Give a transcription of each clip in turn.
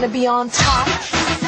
wanna be on top.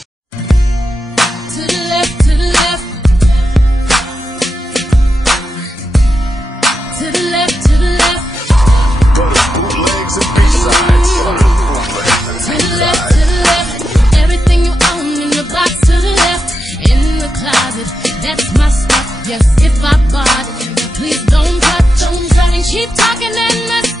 closet. That's my stuff. Yes, if I bought it, please don't touch. Don't touch. and Keep talking and that's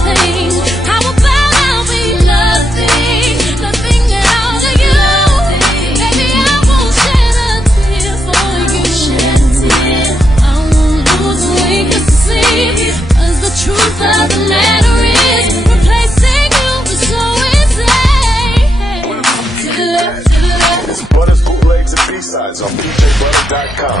DJButter.com.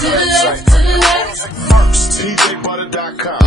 To the left, to the left. First, DJButter.com.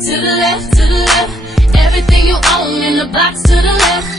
To the left, to the left. Everything you own in the box to the left.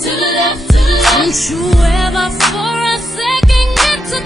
To the left, to the left. Don't you ever for a second get to